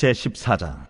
제14장.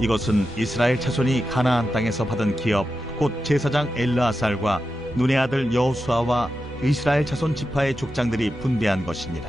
이것은 이스라엘 자손이 가나안 땅에서 받은 기업 곧 제사장 엘르아살과 눈의 아들 여호수아와 이스라엘 자손 지파의 족장들이 분배한 것이니라.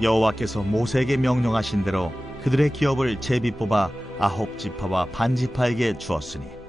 여호와께서 모세에게 명령하신 대로 그들의 기업을 제비 뽑아 아홉 지파와 반 지파에게 주었으니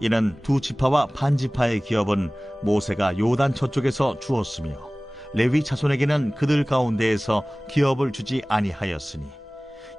이는 두 지파와 반 지파의 기업은 모세가 요단 저쪽에서 주었으며 레위 자손에게는 그들 가운데에서 기업을 주지 아니하였으니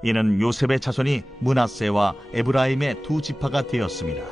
이는 요셉의 자손이 문하세와 에브라임의 두 지파가 되었습니다.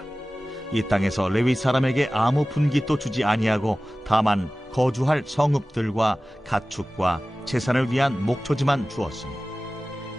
이 땅에서 레위 사람에게 아무 분깃도 주지 아니하고 다만 거주할 성읍들과 가축과 재산을 위한 목초지만 주었으니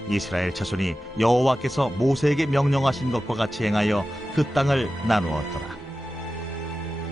이스라엘 자손이 여호와께서 모세에게 명령하신 것과 같이 행하여 그 땅을 나누었더라.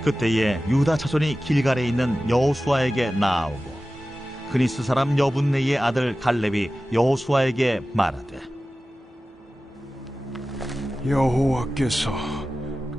그때에 유다 자손이 길갈에 있는 여호수아에게 나아오고 그니스 사람 여분네의 아들 갈렙이 여호수아에게 말하되 여호와께서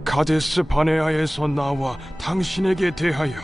가데스 바네아에서 나와 당신에게 대하여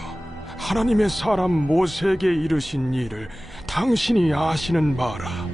하나님의 사람 모세에게 이르신 일을 당신이 아시는 바라.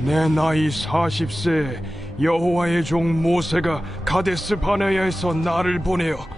내 나이 40세에 여호와의 종 모세가 가데스 바네아에서 나를 보내어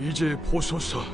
이제 보소서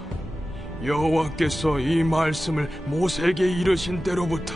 여호와께서 이 말씀을 모세에게 이르신 때로부터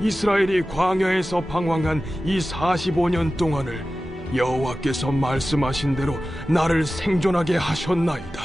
이스라엘이 광야에서 방황한 이 45년 동안을 여호와께서 말씀하신 대로 나를 생존하게 하셨나이다.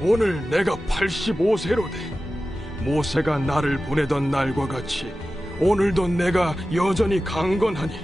오늘 내가 85세로 돼 모세가 나를 보내던 날과 같이 오늘도 내가 여전히 강건하니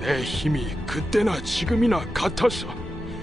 내 힘이 그때나 지금이나 같아서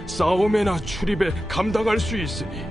싸움에나 출입에 감당할 수 있으니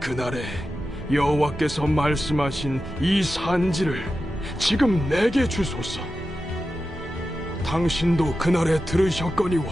그날에 여호와께서 말씀하신 이 산지를 지금 내게 주소서. 당신도 그날에 들으셨거니와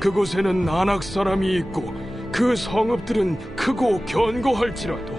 그곳에는 안악 사람이 있고 그 성읍들은 크고 견고할지라도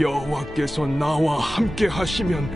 여호와께서 나와 함께 하시면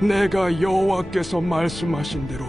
내가 여호와께서 말씀하신 대로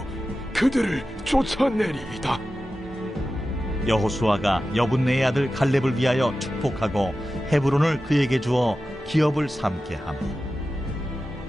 그들을 쫓아내리이다. 여호수아가 여분네의 아들 갈렙을 위하여 축복하고 헤브론을 그에게 주어 기업을 삼게 하며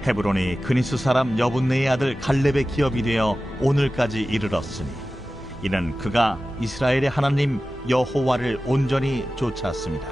헤브론이 그니스 사람 여분네의 아들 갈렙의 기업이 되어 오늘까지 이르렀으니 이는 그가 이스라엘의 하나님 여호와를 온전히 쫓았습니다.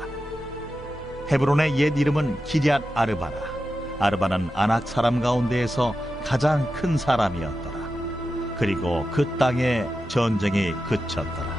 헤브론의 옛 이름은 기럇 아르바라. 아르바는 아낙 사람 가운데에서 가장 큰 사람이었더라. 그리고 그 땅에 전쟁이 그쳤더라.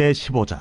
제15장.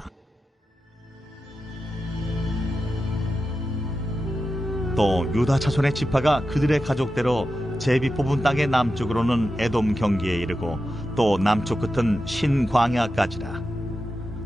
또 유다 자손의 지파가 그들의 가족대로 제비 뽑은 땅의 남쪽으로는 에돔 경기에 이르고 또 남쪽 끝은 신광야까지라.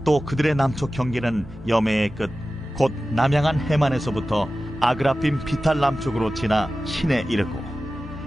또 그들의 남쪽 경계는 여매의 끝 곧 남양한 해만에서부터 아그라빔 비탈 남쪽으로 지나 신에 이르고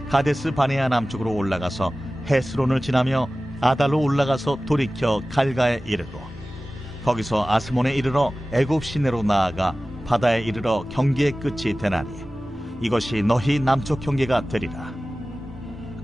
가데스 바네아 남쪽으로 올라가서 헤스론을 지나며 아달로 올라가서 돌이켜 갈가에 이르고 거기서 아스몬에 이르러 애굽 시내로 나아가 바다에 이르러 경계의 끝이 되나니 이것이 너희 남쪽 경계가 되리라.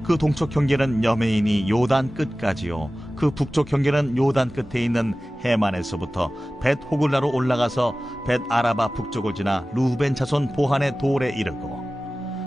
그 동쪽 경계는 여메인이 요단 끝까지요. 그 북쪽 경계는 요단 끝에 있는 해만에서부터 벳 호글라로 올라가서 벳 아라바 북쪽을 지나 루벤 자손 보한의 돌에 이르고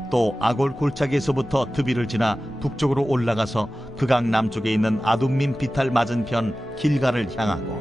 또 아골 골짜기에서부터 드비를 지나 북쪽으로 올라가서 그강 남쪽에 있는 아둠민 비탈 맞은편 길가를 향하고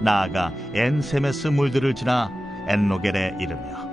나아가 엔세메스 물들을 지나 엔로겔에 이르며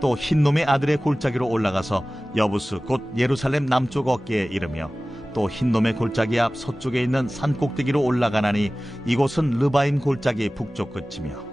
또 흰놈의 아들의 골짜기로 올라가서 여부스 곧 예루살렘 남쪽 어깨에 이르며 또 흰놈의 골짜기 앞 서쪽에 있는 산 꼭대기로 올라가나니 이곳은 르바임 골짜기 북쪽 끝이며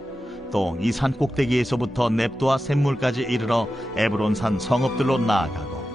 또 이 산 꼭대기에서부터 넵도와 샘물까지 이르러 에브론산 성읍들로 나아가고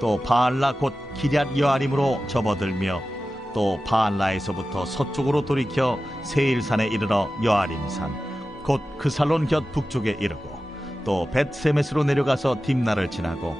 또 바알라 곧 기럇 여아림으로 접어들며 또 바알라에서부터 서쪽으로 돌이켜 세일산에 이르러 여아림산 곧 그살론 곁 북쪽에 이르고 또 벳세메스로 내려가서 딥나를 지나고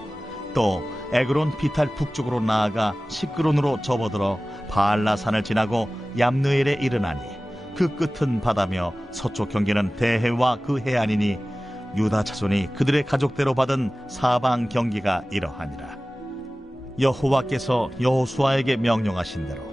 또 에그론 비탈 북쪽으로 나아가 시끄론으로 접어들어 바알라산을 지나고 얌느엘에 이르나니 그 끝은 바다며 서쪽 경계는 대해와 그 해안이니 유다 자손이 그들의 가족대로 받은 사방 경계가 이러하니라. 여호와께서 여호수아에게 명령하신 대로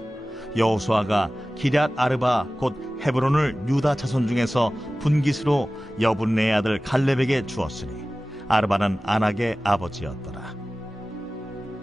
여호수아가 기럇 아르바 곧 헤브론을 유다 자손 중에서 분깃으로 여분네의 아들 갈렙에게 주었으니 아르바는 아낙의 아버지였더라.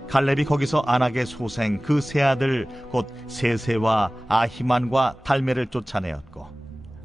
갈렙이 거기서 아낙의 소생 그 세 아들 곧 세세와 아히만과 달메를 쫓아내었고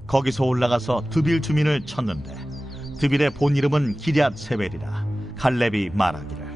거기서 올라가서 드빌 주민을 쳤는데 드빌의 본 이름은 기럇 세벨이라 갈렙이 말하기를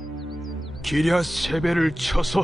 기랴 세배를 쳐서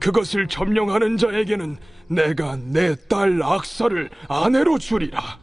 그것을 점령하는 자에게는 내가 내 딸 악사를 아내로 주리라.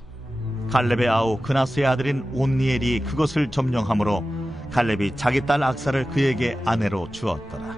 갈렙의 아우 그나스의 아들인 온니엘이 그것을 점령함으로 갈렙이 자기 딸 악사를 그에게 아내로 주었더라.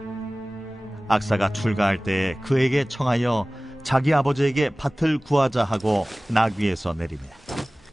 악사가 출가할 때에 그에게 청하여 자기 아버지에게 밭을 구하자 하고 나귀에서 내리매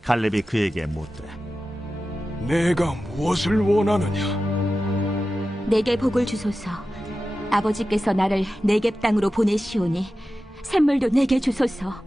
갈렙이 그에게 묻되 내가 무엇을 원하느냐? 내게 복을 주소서. 아버지께서 나를 내겝 땅으로 보내시오니 샘물도 내게 주소서.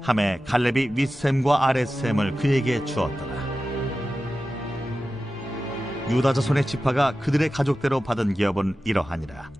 함에 갈렙이 윗샘과 아랫샘을 그에게 주었더라. 유다 자손의 지파가 그들의 가족대로 받은 기업은 이러하니라.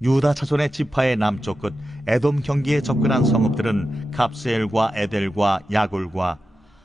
유다 자손의 지파의 남쪽 끝 에돔 경기에 접근한 성읍들은 갑세엘과 에델과 야굴과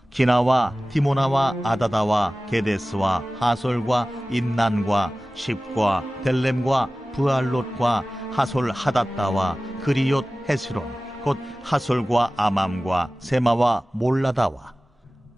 기나와 디모나와 아다다와 게데스와 하솔과 인난과 십과 델렘과 부알롯과 하솔 하닷다와 그리옷 헤스론 곧 하솔과 아맘과 세마와 몰라다와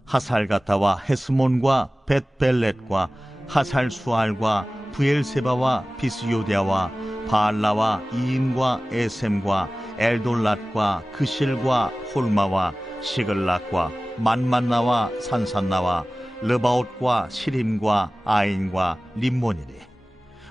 하살가타와 헤스몬과 벳벨렛과 하살 수알과 부엘세바와 비스요디아와 바알라와 이인과 에셈과 엘돌랏과 그실과 홀마와 시글락과 만만나와 산산나와 르바옷과 시림과 아인과 림몬이니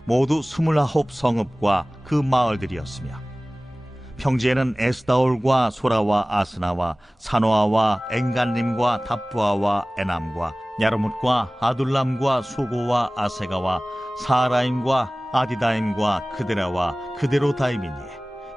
모두 스물아홉 성읍과 그 마을들이었으며 평지에는 에스다올과 소라와 아스나와 사노아와 엥간림과 답부아와 에남과 야르뭇과 아둘람과 소고와 아세가와 사라임과 아디다임과 그데라와 그데로다임이니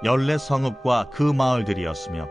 열네 성읍과 그 마을들이었으며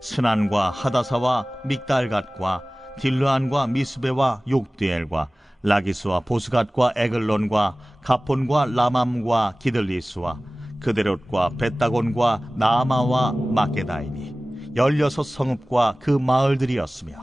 스난과 하다사와 믹달갓과 딜르안과 미스베와 욕드엘과 라기스와 보스갓과 에글론과 가폰과 라맘과 기들리스와 그데롯과 베다곤과 나아마와 마게다이니 열여섯 성읍과 그 마을들이었으며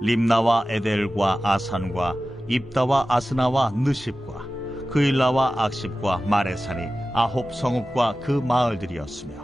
림나와 에델과 아산과 입다와 아스나와 느십과 그일라와 악십과 마레산이 아홉 성읍과 그 마을들이었으며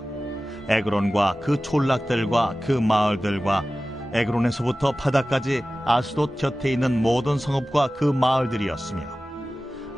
에그론과 그 촌락들과 그 마을들과 에그론에서부터 바다까지 아스돗 곁에 있는 모든 성읍과 그 마을들이었으며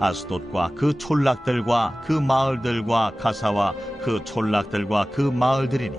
아스돗과 그 촌락들과 그 마을들과 가사와 그 촌락들과 그 마을들이니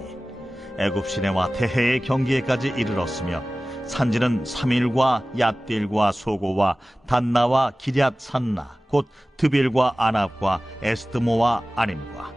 애굽 시내와 대해의 경계에까지 이르렀으며 산지는 삼일과 얏딜과 소고와 단나와 기럇 산나 곧 드빌과 아납과 에스드모와 아님과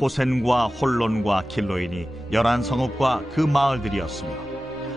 호센과 홀론과 길로인이 열한 성읍과 그 마을들이었으며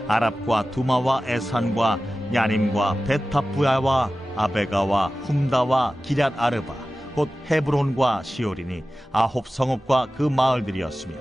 아랍과 두마와 에산과 야님과 베타부야와 아베가와 훔다와 기럇 아르바 곧 헤브론과 시오리니 아홉 성읍과 그 마을들이었으며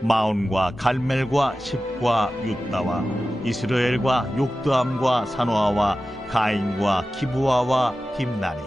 마온과 갈멜과 십과 육다와 이스라엘과 욕드암과 사노아와 가인과 기부아와 딥나니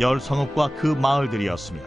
열 성읍과 그 마을들이었으며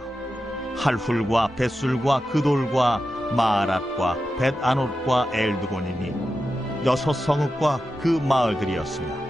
할훌과 벳술과 그돌과 마아랏과 벳아롯과 엘드곤이니 여섯 성읍과 그 마을들이었으며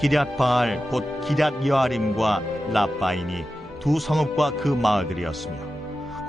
기럇바알 곧 기럇 여아림과 라바인이 두 성읍과 그 마을들이었으며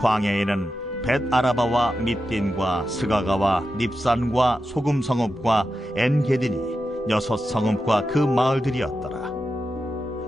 광야에는 벳 아라바와 밑딘과 스가가와 닙산과 소금 성읍과 엔게딘이 여섯 성읍과 그 마을들이었더라.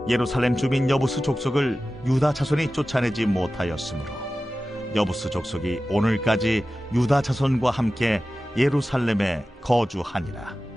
예루살렘 주민 여부스 족속을 유다 자손이 쫓아내지 못하였으므로 여부스 족속이 오늘까지 유다 자손과 함께 예루살렘에 거주하니라.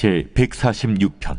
제 146편.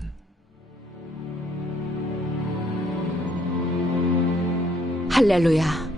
할렐루야.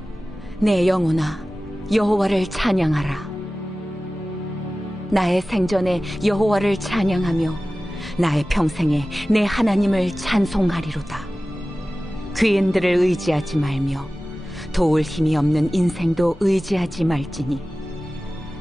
내 영혼아 여호와를 찬양하라. 나의 생전에 여호와를 찬양하며 나의 평생에 내 하나님을 찬송하리로다. 귀인들을 의지하지 말며 도울 힘이 없는 인생도 의지하지 말지니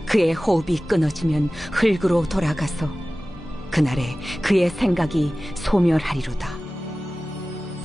그의 호흡이 끊어지면 흙으로 돌아가서 그날에 그의 생각이 소멸하리로다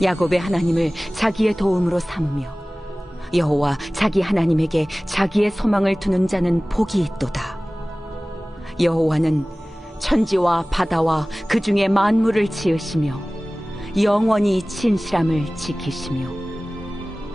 야곱의 하나님을 자기의 도움으로 삼으며 여호와 자기 하나님에게 자기의 소망을 두는 자는 복이 있도다. 여호와는 천지와 바다와 그 중에 만물을 지으시며 영원히 진실함을 지키시며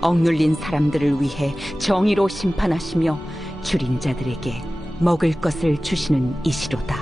억눌린 사람들을 위해 정의로 심판하시며 줄인 자들에게 먹을 것을 주시는 이시로다.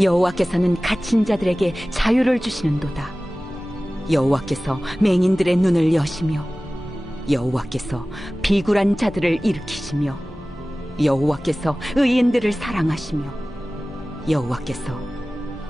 여호와께서는 갇힌 자들에게 자유를 주시는도다. 여호와께서 맹인들의 눈을 여시며 여호와께서 비굴한 자들을 일으키시며 여호와께서 의인들을 사랑하시며 여호와께서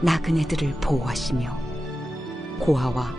나그네들을 보호하시며 고아와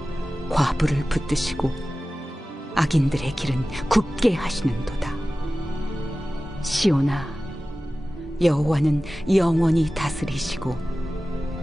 과부를 붙드시고 악인들의 길은 굽게 하시는도다. 시온아 여호와는 영원히 다스리시고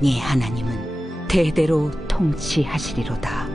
네 하나님은 대대로 통치하시리로다.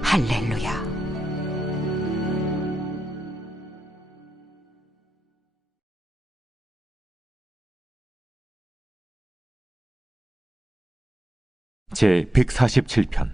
할렐루야. 제 147편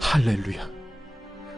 할렐루야.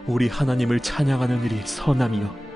우리 하나님을 찬양하는 일이 선함이요.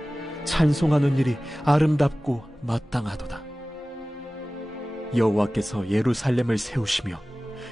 찬송하는 일이 아름답고 마땅하도다. 여호와께서 예루살렘을 세우시며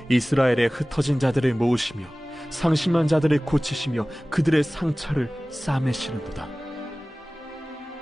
이스라엘의 흩어진 자들을 모으시며 상심한 자들을 고치시며 그들의 상처를 싸매시는도다.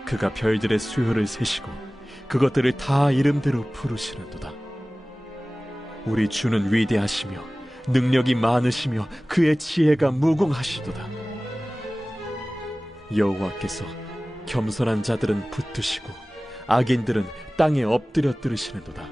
그가 별들의 수요를 세시고 그것들을 다 이름대로 부르시는도다. 우리 주는 위대하시며 능력이 많으시며 그의 지혜가 무궁하시도다. 여호와께서 겸손한 자들은 붙드시고 악인들은 땅에 엎드려 들으시는도다.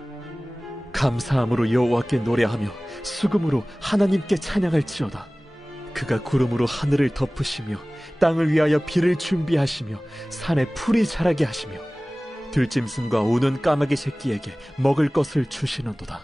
감사함으로 여호와께 노래하며 수금으로 하나님께 찬양할지어다. 그가 구름으로 하늘을 덮으시며 땅을 위하여 비를 준비하시며 산에 풀이 자라게 하시며 들짐승과 우는 까마귀 새끼에게 먹을 것을 주시는도다.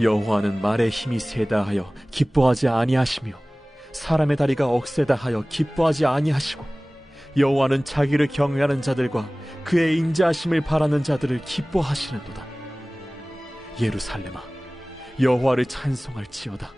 여호와는 말의 힘이 세다 하여 기뻐하지 아니하시며 사람의 다리가 억세다 하여 기뻐하지 아니하시고 여호와는 자기를 경외하는 자들과 그의 인자하심을 바라는 자들을 기뻐하시는도다. 예루살렘아 여호와를 찬송할지어다.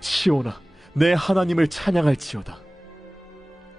시온아 내 하나님을 찬양할지어다.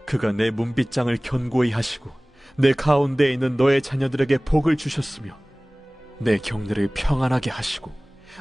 그가 내 문빗장을 견고히 하시고 내 가운데에 있는 너의 자녀들에게 복을 주셨으며 내 경내를 평안하게 하시고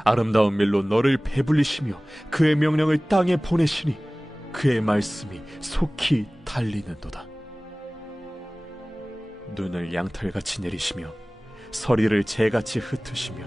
아름다운 밀로 너를 배불리시며 그의 명령을 땅에 보내시니 그의 말씀이 속히 달리는도다. 눈을 양털같이 내리시며 서리를 재같이 흩으시며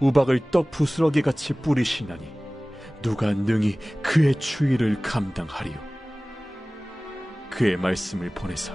우박을 떡 부스러기 같이 뿌리시나니 누가 능히 그의 추위를 감당하리요. 그의 말씀을 보내사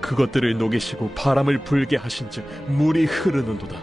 그것들을 녹이시고 바람을 불게 하신즉 물이 흐르는도다.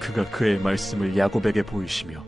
그가 그의 말씀을 야곱에게 보이시며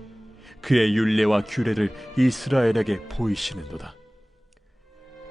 그의 율례와 규례를 이스라엘에게 보이시는도다.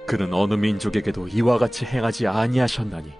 그는 어느 민족에게도 이와 같이 행하지 아니하셨나니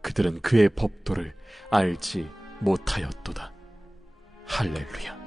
그들은 그의 법도를 알지 못하였도다. 할렐루야.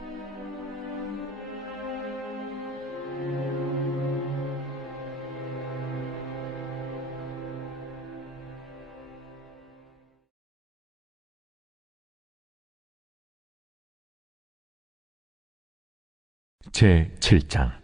제 7장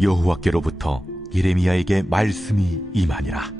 여호와께로부터 예레미야에게 말씀이 임하니라.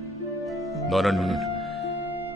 너는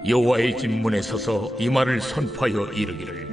여호와의 집 문에 서서 이 말을 선포하여 이르기를.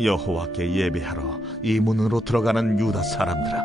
여호와께 예배하러 이 문으로 들어가는 유다 사람들아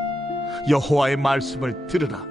여호와의 말씀을 들으라.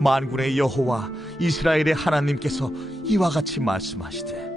만군의 여호와 이스라엘의 하나님께서 이와 같이 말씀하시되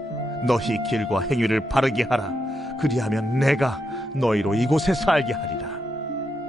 너희 길과 행위를 바르게 하라. 그리하면 내가 너희로 이곳에 살게 하리라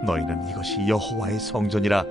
너희는 이것이 여호와의 성전이라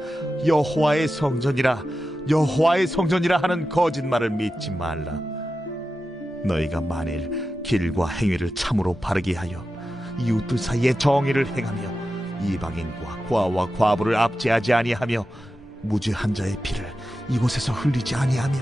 여호와의 성전이라 여호와의 성전이라 하는 거짓말을 믿지 말라. 너희가 만일 길과 행위를 참으로 바르게 하여 이웃들 사이에 정의를 행하며 이방인과 과와 과부를 압제하지 아니하며 무죄한 자의 피를 이곳에서 흘리지 아니하며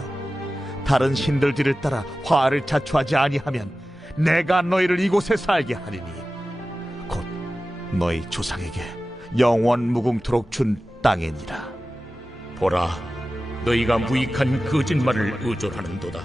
다른 신들 뒤를 따라 화를 자초하지 아니하면 내가 너희를 이곳에 살게 하리니 곧 너희 조상에게 영원 무궁토록 준 땅이니라. 보라, 너희가 무익한 거짓말을 의존하는도다.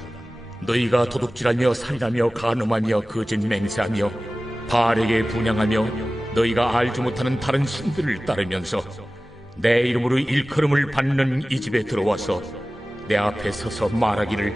너희가 도둑질하며 살인하며 간음하며 거짓 맹세하며 바알에게 분양하며 너희가 알지 못하는 다른 신들을 따르면서 내 이름으로 일컬음을 받는 이 집에 들어와서 내 앞에 서서 말하기를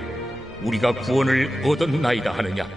우리가 구원을 얻었나이다 하느냐.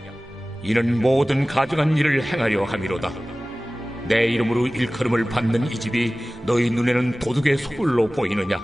이는 모든 가증한 일을 행하려 함이로다 내 이름으로 일컬음을 받는 이 집이 너희 눈에는 도둑의 소굴로 보이느냐?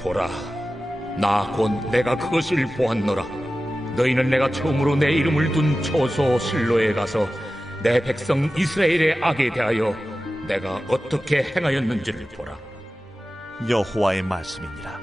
보라 나 곧 내가 그것을 보았노라. 너희는 내가 처음으로 내 이름을 둔 초소 실로에 가서 내 백성 이스라엘의 악에 대하여 내가 어떻게 행하였는지를 보라. 여호와의 말씀이니라.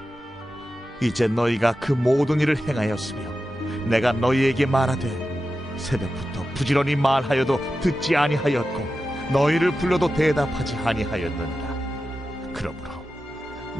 이제 너희가 그 모든 일을 행하였으며 내가 너희에게 말하되 새벽부터 부지런히 말하여도 듣지 아니하였고 너희를 불러도 대답하지 아니하였느니라 그러므로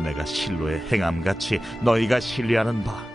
내가 실로의 행함같이 너희가 신뢰하는 바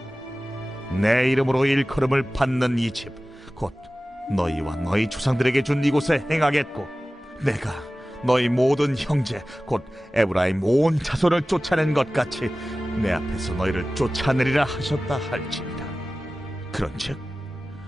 내 이름으로 일컬음을 받는 이 집 곧 너희와 너희 조상들에게 준 이곳에 행하겠고 내가 너희 모든 형제 곧 에브라임 온 자손을 쫓아낸 것 같이 내 앞에서 너희를 쫓아내리라 하셨다 할지니라. 그런즉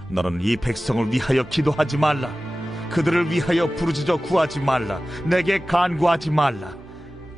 너는 이 백성을 위하여 기도하지 말라 그들을 위하여 부르짖어 구하지 말라. 내게 간구하지 말라.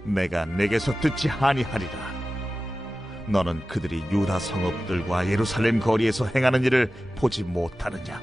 내가 내게서 듣지 아니하리라. 너는 그들이 유다 성읍들과 예루살렘 거리에서 행하는 일을 보지 못하느냐?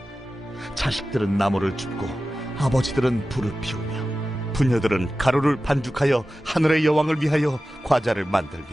자식들은 나무를 줍고 아버지들은 불을 피우며 부녀들은 가루를 반죽하여 하늘의 여왕을 위하여 과자를 만들며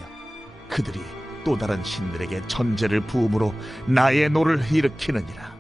그들이 또 다른 신들에게 전제를 부음으로 나의 노를 일으키느니라.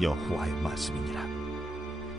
여호와의 말씀이니라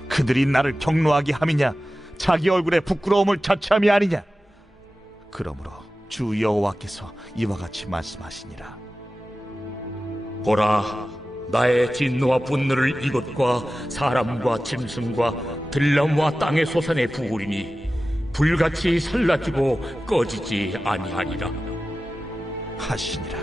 그들이 나를 경노하게 함이냐? 자기 얼굴에 부끄러움을 자처함이 아니냐? 그러므로 주 여호와께서 이와 같이 말씀하시니라. 보라, 나의 진노와 분노를 이것과 사람과 짐승과 들나무와 땅의 소산에 부으리니 불같이 살라지고 꺼지지 아니하리라. 하시니라.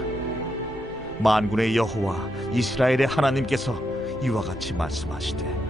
만군의 여호와 이스라엘의 하나님께서 이와 같이 말씀하시되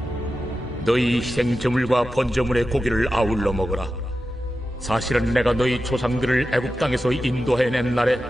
너희 희생제물과 번제물의 고기를 아울러 먹어라. 사실은 내가 너희 조상들을 애굽 땅에서 인도해낸 날에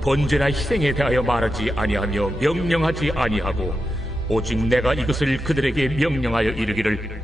번제나 희생에 대하여 말하지 아니하며 명령하지 아니하고 오직 내가 이것을 그들에게 명령하여 이르기를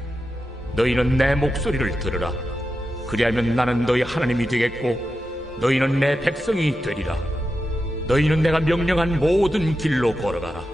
너희는 내 목소리를 들으라. 그리하면 나는 너희 하나님이 되겠고 너희는 내 백성이 되리라. 너희는 내가 명령한 모든 길로 걸어가라.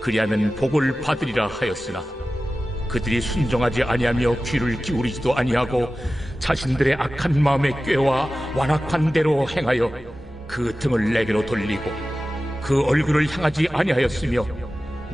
그리하면 복을 받으리라 하였으나 그들이 순종하지 아니하며 귀를 기울이지도 아니하고 자신들의 악한 마음에 꾀와 완악한 대로 행하여 그 등을 내게로 돌리고 그 얼굴을 향하지 아니하였으며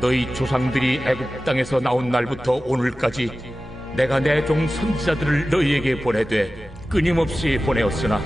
너희 조상들이 애굽 땅에서 나온 날부터 오늘까지 내가 내 종 선지자들을 너희에게 보내되 끊임없이 보내었으나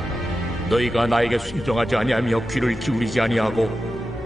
너희가 나에게 순종하지 아니하며 귀를 기울이지 아니하고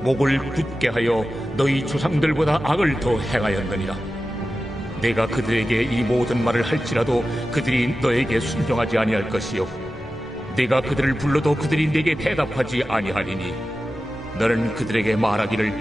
목을 굳게 하여 너희 조상들보다 악을 더 행하였느니라 내가 그들에게 이 모든 말을 할지라도 그들이 너에게 순종하지 아니할 것이요. 내가 그들을 불러도 그들이 내게 대답하지 아니하리니 너는 그들에게 말하기를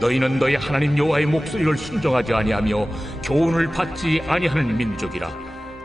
너희는 너희 하나님 여호와의 목소리를 순종하지 아니하며 교훈을 받지 아니하는 민족이라.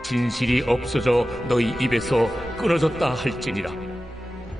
진실이 없어져 너희 입에서 끊어졌다 할지니라.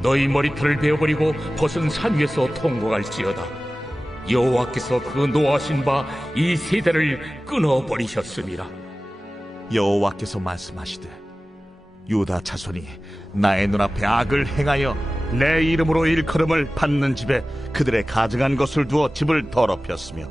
너희 머리털을 베어버리고 벗은 산 위에서 통곡할지어다 여호와께서 그 노하신 바 이 세대를 끊어버리셨습니다. 여호와께서 말씀하시되 유다 자손이 나의 눈앞에 악을 행하여 내 이름으로 일컬음을 받는 집에 그들의 가증한 것을 두어 집을 더럽혔으며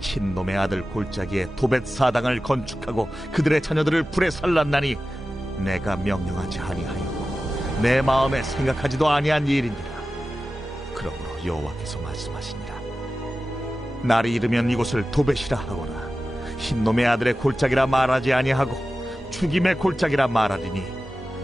친놈의 아들 골짜기에 도벳 사당을 건축하고 그들의 자녀들을 불에 살랐나니 내가 명령하지 아니하였고 내 마음에 생각하지도 아니한 일이니라 그러므로 여호와께서 말씀하시니라 날이 이르면 이곳을 도벳이라 하거나 흰놈의 아들의 골짜기라 말하지 아니하고 죽임의 골짜기라 말하리니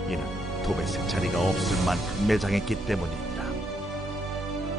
이는 도벳의 자리가 없을 만큼 매장했기 때문이니라.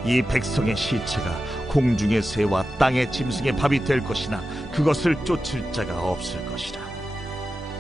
이 백성의 시체가 공중의 새와 땅의 짐승의 밥이 될 것이나 그것을 쫓을 자가 없을 것이라.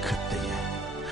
그때에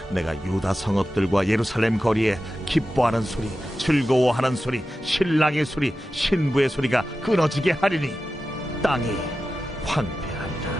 내가 유다 성읍들과 예루살렘 거리에 기뻐하는 소리, 즐거워하는 소리, 신랑의 소리, 신부의 소리가 끊어지게 하리니 땅이 황폐하리라.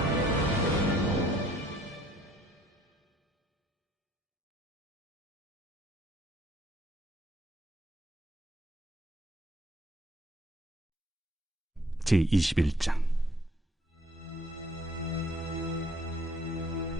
제21장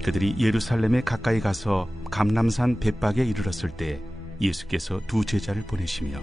그들이 예루살렘에 가까이 가서 감람산 벳박에 이르렀을 때 예수께서 두 제자를 보내시며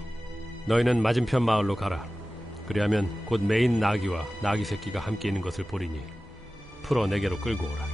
너희는 맞은편 마을로 가라. 그리하면 곧 메인 나귀와 나귀 새끼가 함께 있는 것을 보리니 풀어 내게로 끌고 오라.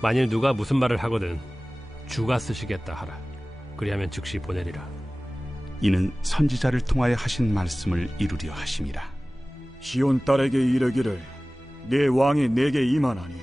만일 누가 무슨 말을 하거든 주가 쓰시겠다 하라. 그리하면 즉시 보내리라. 이는 선지자를 통하여 하신 말씀을 이루려 하심이라 시온 딸에게 이르기를 내 왕이 내게 임하나니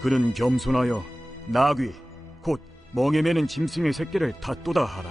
그는 겸손하여 나귀 곧 멍에 매는 짐승의 새끼를 닫도다 하라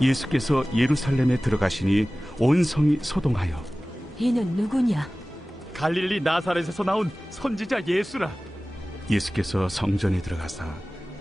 예수께서 예루살렘에 들어가시니 온 성이 소동하여 이는 누구냐? 갈릴리 나사렛에서 나온 선지자 예수라. 예수께서 성전에 들어가사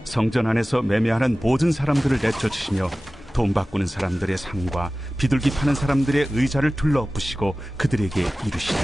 성전 안에서 매매하는 모든 사람들을 내쫓으시며 돈 바꾸는 사람들의 상과 비둘기 파는 사람들의 의자를 둘러엎으시고 그들에게 이르시되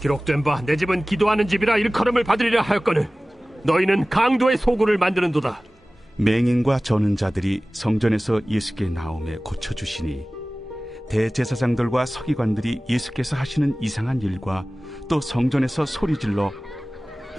기록된 바 내 집은 기도하는 집이라 일컬음을 받으리라 하였거늘 너희는 강도의 소굴을 만드는도다. 맹인과 저는 자들이 성전에서 예수께 나오매 고쳐주시니 대제사장들과 서기관들이 예수께서 하시는 이상한 일과 또 성전에서 소리질러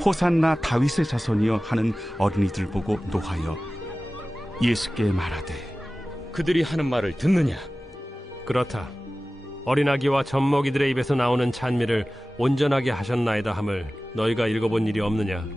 호산나 다윗의 자손이여 하는 어린이들 보고 노하여 예수께 말하되 그들이 하는 말을 듣느냐? 그렇다. 어린아기와 젖먹이들의 입에서 나오는 찬미를 온전하게 하셨나이다 함을 너희가 읽어본 일이 없느냐?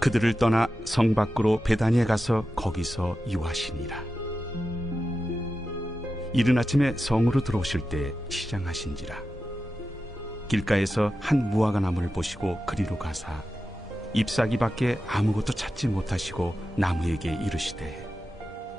그들을 떠나 성 밖으로 베다니에 가서 거기서 유하시니라. 이른 아침에 성으로 들어오실 때 시장하신지라. 길가에서 한 무화과 나무를 보시고 그리로 가사 잎사귀 밖에 아무것도 찾지 못하시고 나무에게 이르시되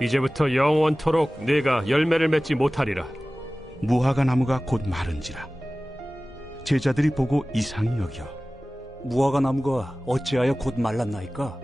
이제부터 영원토록 네가 열매를 맺지 못하리라. 무화과 나무가 곧 마른지라. 제자들이 보고 이상히 여겨 무화과 나무가 어찌하여 곧 말랐나이까?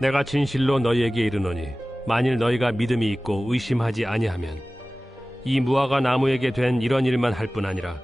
내가 진실로 너희에게 이르노니 만일 너희가 믿음이 있고 의심하지 아니하면 이 무화과 나무에게 된 이런 일만 할 뿐 아니라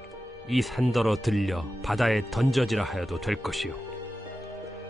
이 산더러 들려 바다에 던져지라 하여도 될 것이요.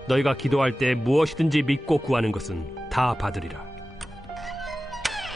너희가 기도할 때 무엇이든지 믿고 구하는 것은 다 받으리라.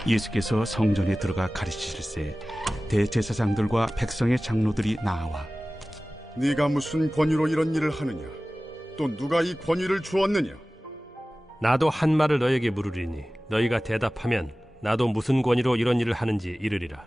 예수께서 성전에 들어가 가르치실세 대제사장들과 백성의 장로들이 나와 네가 무슨 권위로 이런 일을 하느냐? 또 누가 이 권위를 주었느냐? 나도 한 말을 너에게 물으리니 너희가 대답하면 나도 무슨 권위로 이런 일을 하는지 이르리라.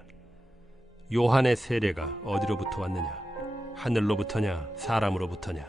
요한의 세례가 어디로부터 왔느냐? 하늘로부터냐? 사람으로부터냐?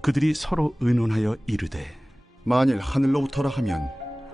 그들이 서로 의논하여 이르되 만일 하늘로부터라 하면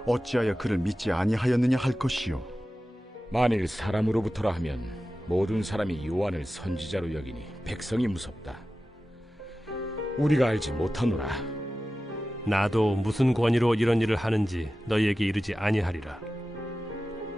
어찌하여 그를 믿지 아니하였느냐 할 것이요. 만일 사람으로부터라 하면 모든 사람이 요한을 선지자로 여기니 백성이 무섭다. 우리가 알지 못하노라. 나도 무슨 권위로 이런 일을 하는지 너희에게 이르지 아니하리라.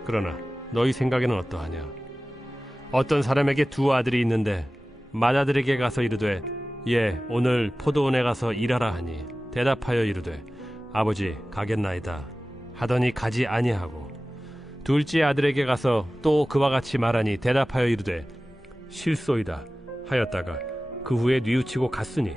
그러나 너희 생각에는 어떠하냐? 어떤 사람에게 두 아들이 있는데 맏아들에게 가서 이르되 예 오늘 포도원에 가서 일하라 하니 대답하여 이르되 아버지 가겠나이다 하더니 가지 아니하고 둘째 아들에게 가서 또 그와 같이 말하니 대답하여 이르되 실소이다. 하였다가 그 후에 뉘우치고 갔으니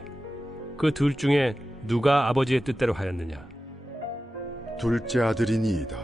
그 둘 중에 누가 아버지의 뜻대로 하였느냐? 둘째 아들이니이다.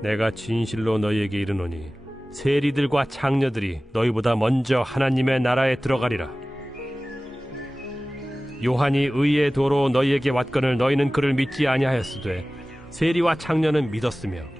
내가 진실로 너희에게 이르노니 세리들과 창녀들이 너희보다 먼저 하나님의 나라에 들어가리라. 요한이 의의 도로 너희에게 왔거늘 너희는 그를 믿지 아니하였으되 세리와 창녀는 믿었으며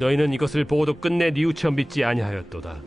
너희는 이것을 보고도 끝내 뉘우쳐 믿지 아니하였도다.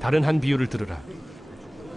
다른 한 비유를 들으라.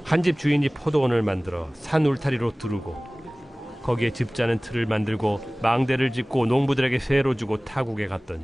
한 집 주인이 포도원을 만들어 산 울타리로 두르고 거기에 집자는 틀을 만들고 망대를 짓고 농부들에게 세로 주고 타국에 갔더니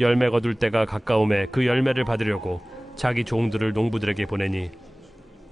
열매 거둘 때가 가까움에 그 열매를 받으려고 자기 종들을 농부들에게 보내니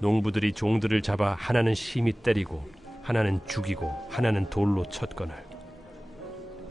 농부들이 종들을 잡아 하나는 심히 때리고 하나는 죽이고 하나는 돌로 쳤거늘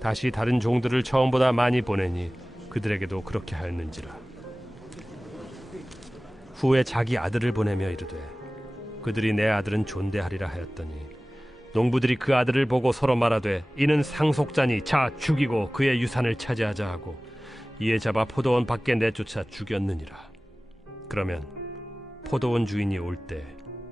다시 다른 종들을 처음보다 많이 보내니 그들에게도 그렇게 하였는지라. 후에 자기 아들을 보내며 이르되 그들이 내 아들은 존대하리라 하였더니 농부들이 그 아들을 보고 서로 말하되 이는 상속자니 자 죽이고 그의 유산을 차지하자 하고 이에 잡아 포도원 밖에 내쫓아 죽였느니라. 그러면 포도원 주인이 올 때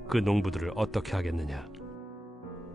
그 농부들을 어떻게 하겠느냐?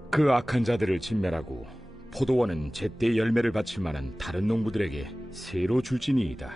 그 악한 자들을 진멸하고 포도원은 제때 열매를 바칠 만한 다른 농부들에게 새로 줄지니이다.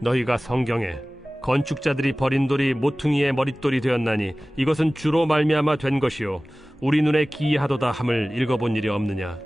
너희가 성경에 건축자들이 버린 돌이 모퉁이의 머릿돌이 되었나니 이것은 주로 말미암아 된 것이요. 우리 눈에 기이하도다 함을 읽어본 일이 없느냐?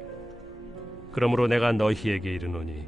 그러므로 내가 너희에게 이르노니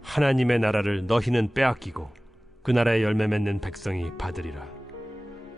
하나님의 나라를 너희는 빼앗기고 그 나라의 열매 맺는 백성이 받으리라.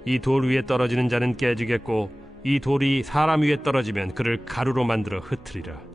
이 돌 위에 떨어지는 자는 깨지겠고 이 돌이 사람 위에 떨어지면 그를 가루로 만들어 흩으리라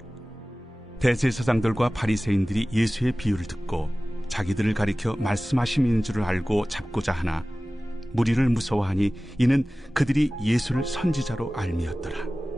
대제사장들과 바리새인들이 예수의 비유를 듣고 자기들을 가리켜 말씀하심인 줄을 알고 잡고자 하나 무리를 무서워하니 이는 그들이 예수를 선지자로 알미었더라.